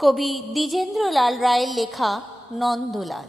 কবি দ্বিজেন্দ্রলাল রায়ের লেখা নন্দলাল।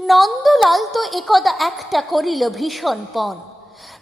নন্দলাল তো একদা একটা করিল ভীষণ পণ।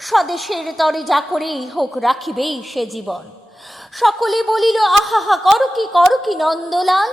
স্বদেশের তরে যা করেই হোক রাখিবেই সে জীবন। সকলে বলিল আহাহা কর কি কর কি নন্দলাল?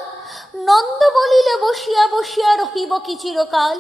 নন্দ বলিল, বসিয়া বসিয়া রহিব কি চিরকাল?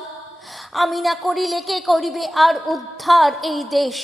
আমি না করিলে কে করিবে আর উদ্ধার এই দেশ?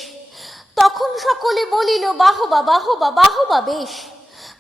তখন সকলে বলিল, বাহবা বাহবা বাহবা, বেশ।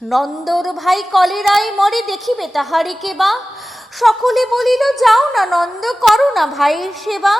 নন্দর ভাই কলেরায় মরে দেখিবে তাহারে কে বা? সকলে বলিল, যাও না নন্দ, করো না ভাইয়ের সেবা।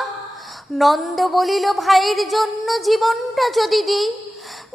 নন্দ বলিল, ভাইয়ের জন্য জীবনটা যদি দিই,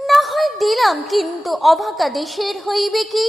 না হয় দিলাম, কিন্তু অভাকা দেশের হইবে কি?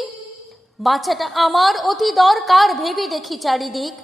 বাচ্চাটা, আমার অতি দরকার, ভেবে দেখি চারিদিক।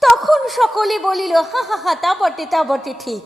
তখন সকলে বলিল, হা হা হা, তা বটে তা বটে, ঠিক।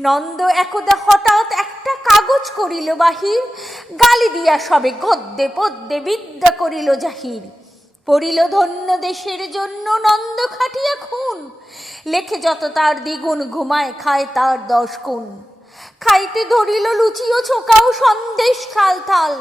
নন্দ একদা হঠাৎ একটা কাগজ করিল বাহির গালি দিয়া সবে গদ্যে পদ্যে বিদ্যা করিল জাহির। পড়িল ধন্য দেশের জন্য নন্দ খাটিয়া খুন। লেখে যত তার দ্বিগুণ ঘুমায়, খায় তার দশ গুণ। খাইতে ধরিল লুচিও ছোকাও সন্দেশ থাল থাল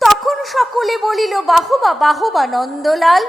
তখন সকলে বলিল, বাহবা বাহবা নন্দলাল,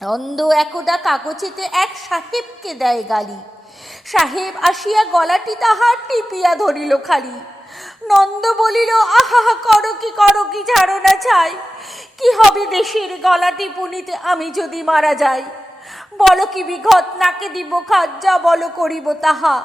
নন্দ একদা কাগজেতে এক সাহেবকে দেয় গালি। সাহেব আসিয়া গলাটি তাহার টিপিয়া ধরিল খালি। নন্দ বলিল, আহা, করো কি করো কি, ছাড়ো না ছাই। কি হবে দেশের গলা টিপুনিতে আমি যদি মারা যাই? বলো কি বিঘত নাকে দিব খাজ্জা বলো করিব তাহা।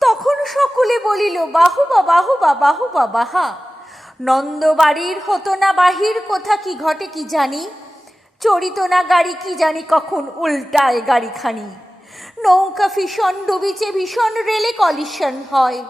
তখন সকলে বলিল, বাহুবা বাহুবা বাহুবা, বাহা। নন্দ বাড়ির হতো না বাহির, কোথা কি ঘটে কি জানি? চড়িত না গাড়ি কি জানি কখন উল্টায় গাড়িখানি? নৌকা ভীষণ ডুবিছে, ভীষণ রেলে কলিশন হয়।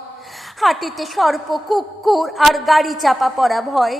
হাটিতে সর্প, কুকুর আর গাড়ি চাপা পড়া ভয়।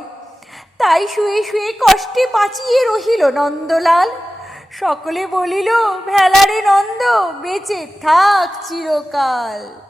তাই শুয়ে শুয়ে কষ্টে বাঁচিয়ে রহিল নন্দলাল। সকলে বলিল, ভেলারে নন্দ, বেঁচে থাক চিরকাল।